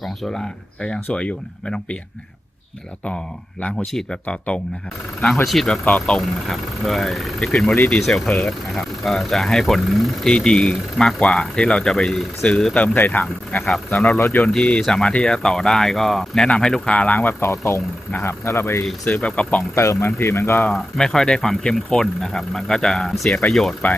กล่องโซล่าก็ยังสวยอยู่นะไม่ต้องเปลี่ยนนะครับเดี๋ยวเราต่อล้างหัวฉีดแบบต่อตรงนะครับล้างหัวฉีดแบบต่อตรงนะครับด้วย Liquid Moly Diesel p e r นะครับก็จะให้ผลที่ดีมากกว่าที่เราจะไปซื้อเติมใส่ถังนะครับสำหรับรถยนต์ที่สามารถที่จะต่อได้ก็แนะนำให้ลูกค้าล้างแบบต่อตรงนะครับถ้าเราไปซื้อแบบกระป๋องเติมบางทีมันก็ไม่ค่อยได้ความเข้มข้นนะครับมันก็จะเสียประโยชน์ไป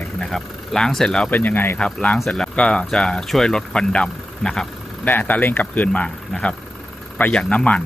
นะครับล้างเสร็จแล้วเป็นยังไงครับล้างเสร็จแล้วก็จะช่วยลดควันดำนะครับ ได้อัตราเร่งกลับคืนมานะครับ ประหยัดน้ำมัน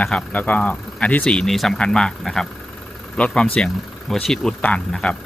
นะครับ แล้วก็อันที่สี่นี้สำคัญมากนะครับ ลดความเสี่ยงหัวฉีดอุดตันนะครับ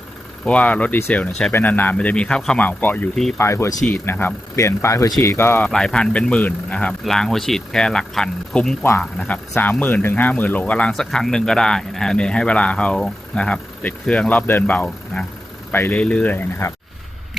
เพราะว่ารถดีเซลเนี่ยใช้ไปนานๆมันจะมีคราบเขม่าเกาะอยู่ที่ปลายหัวฉีดนะครับ เปลี่ยนปลายหัวฉีดก็หลายพันเป็นหมื่นนะครับ ล้างหัวฉีดแค่หลักพันคุ้มกว่านะครับสามหมื่นถึงห้าหมื่นโลก็ล้างสักครั้งหนึ่งก็ได้นะฮะเนี่ยให้เวลาเขานะครับติดเครื่องรอบเดินเบานะไปเรื่อยๆนะครับ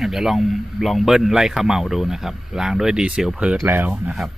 เดี๋ยวลองลองเบิ้ลไล่เขม่าดูนะครับ ล้างด้วยดีเซลเพิร์ดแล้วนะครับ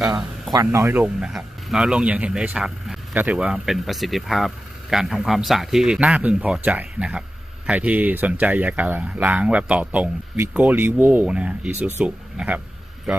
ก็ควันน้อยลงนะครับ น้อยลงอย่างเห็นได้ชัดนะก็ถือว่าเป็นประสิทธิภาพการทำความสะอาดที่น่าพึงพอใจนะครับ ใครที่สนใจอยากจะล้างแบบต่อตรงวิโก้ลีโวนะอีซูซุนะครับ ก็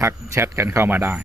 ทักแชทกันเข้ามาได้